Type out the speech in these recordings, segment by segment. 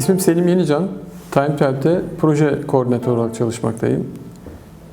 İsmim Selim Yenican. Time to Help'te proje koordinatörü olarak çalışmaktayım.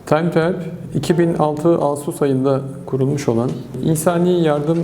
Time to Help 2006 Ağustos ayında kurulmuş olan insani yardım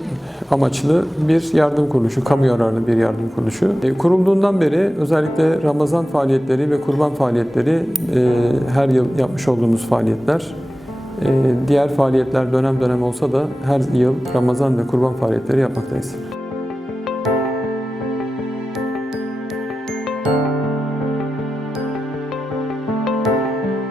amaçlı bir yardım kuruluşu, kamu yararlı bir yardım kuruluşu. E, Kurulduğundan beri özellikle Ramazan faaliyetleri ve kurban faaliyetleri e, her yıl yapmış olduğumuz faaliyetler. E, Diğer faaliyetler dönem dönem olsa da her yıl Ramazan ve kurban faaliyetleri yapmaktayız.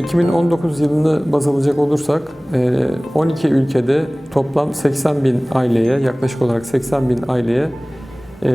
...2019 yılını baz alacak olursak... e, ...12 ülkede toplam 80 bin aileye... ...yaklaşık olarak 80 bin aileye... e,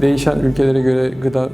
...değişen ülkelere göre gıda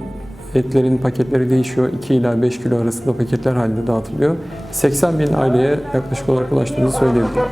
etlerin paketleri değişiyor. 2 ila 5 kilo arasında paketler halinde dağıtılıyor. 80 bin aileye yaklaşık olarak ulaştığımızı söyleyebilirim.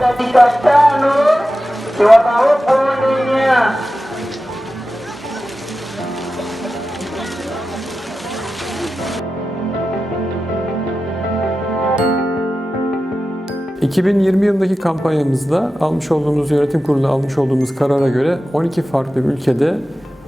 2020 yılındaki kampanyamızda almış olduğumuz yönetim kurulu almış olduğumuz karara göre 12 farklı ülkede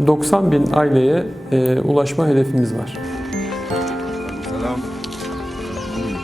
90 bin aileye e, ulaşma hedefimiz var. Selam.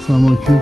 Selamünaleyküm.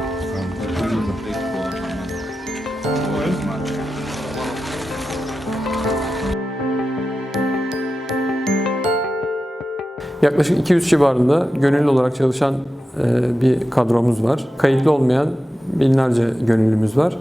Yaklaşık 200 civarında gönüllü olarak çalışan e, bir kadromuz var. Kayıtlı olmayan binlerce gönüllümüz var.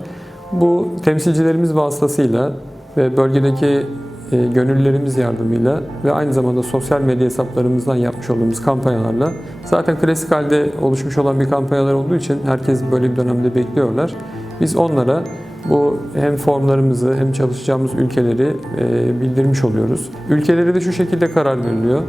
Bu temsilcilerimiz vasıtasıyla ve bölgedeki e, gönüllülerimiz yardımıyla ve aynı zamanda sosyal medya hesaplarımızdan yapmış olduğumuz kampanyalarla zaten klasik halde oluşmuş olan bir kampanyalar olduğu için herkes böyle bir dönemde bekliyorlar. Biz onlara bu hem formlarımızı hem çalışacağımız ülkeleri e, bildirmiş oluyoruz. Ülkeleri de şu şekilde karar veriliyor.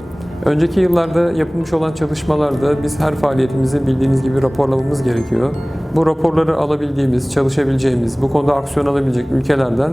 Önceki yıllarda yapılmış olan çalışmalarda biz her faaliyetimizi bildiğiniz gibi raporlamamız gerekiyor. Bu raporları alabildiğimiz, çalışabileceğimiz, bu konuda aksiyon alabilecek ülkelerden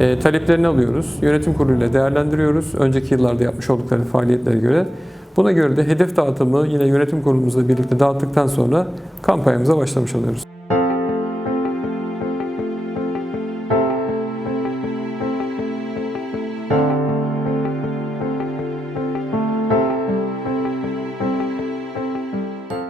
e, taleplerini alıyoruz. Yönetim kuruluyla değerlendiriyoruz. Önceki yıllarda yapmış oldukları faaliyetlere göre. Buna göre de hedef dağıtımı yine yönetim kurulumuzla birlikte dağıttıktan sonra kampanyamıza başlamış oluyoruz.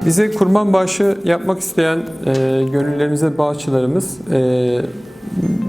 Bize kurban bağışı yapmak isteyen e, gönüllerimize bağışçılarımız e,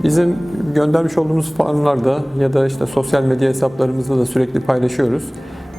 bizim göndermiş olduğumuz formlarda ya da işte sosyal medya hesaplarımızda da sürekli paylaşıyoruz.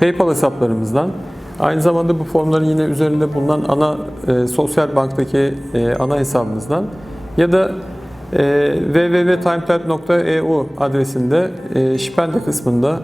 PayPal hesaplarımızdan aynı zamanda bu formların yine üzerinde bulunan ana e, sosyal banktaki e, ana hesabımızdan ya da e, www.timetype.eu adresinde e, Şipende kısmında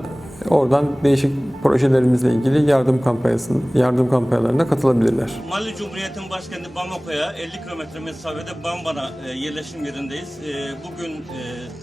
oradan değişik projelerimizle ilgili yardım kampanyasının yardım kampanyalarına katılabilirler. Mali Cumhuriyeti'nin başkenti Bamako'ya 50 kilometre mesafede Bambana e, yerleşim yerindeyiz. E, bugün e,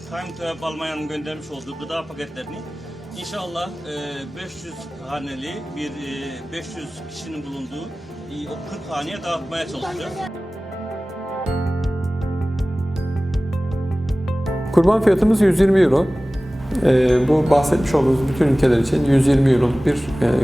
Time to Help Almanya'nın göndermiş olduğu gıda paketlerini inşallah e, 500 haneli bir e, 500 kişinin bulunduğu o 40 haneye dağıtmaya çalışacağız. Kurban fiyatımız 120 euro. Ee, bu bahsetmiş olduğumuz bütün ülkeler için 120 euroluk bir e,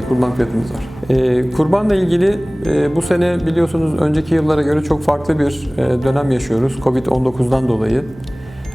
kurban fiyatımız var. Ee, kurbanla ilgili e, bu sene biliyorsunuz önceki yıllara göre çok farklı bir e, dönem yaşıyoruz Covid-19'dan dolayı.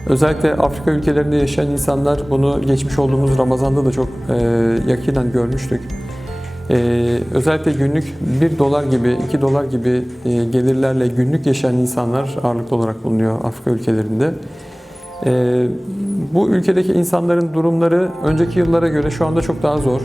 Özellikle Afrika ülkelerinde yaşayan insanlar bunu geçmiş olduğumuz Ramazan'da da çok e, yakinen görmüştük. Ee, özellikle günlük 1 dolar gibi, 2 dolar gibi e, gelirlerle günlük yaşayan insanlar ağırlıklı olarak bulunuyor Afrika ülkelerinde. Ee, bu ülkedeki insanların durumları önceki yıllara göre şu anda çok daha zor.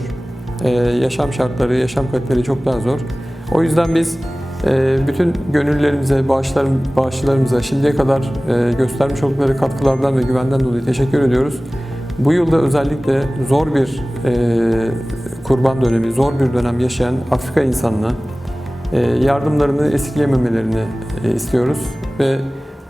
Ee, yaşam şartları, yaşam kaliteleri çok daha zor. O yüzden biz e, bütün gönüllerimize, bağışlarım, bağışçılarımıza şimdiye kadar e, göstermiş oldukları katkılardan ve güvenden dolayı teşekkür ediyoruz. Bu yılda özellikle zor bir e, kurban dönemi, zor bir dönem yaşayan Afrika insanına e, yardımlarını esirgememelerini e, istiyoruz ve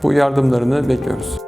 bu yardımlarını bekliyoruz.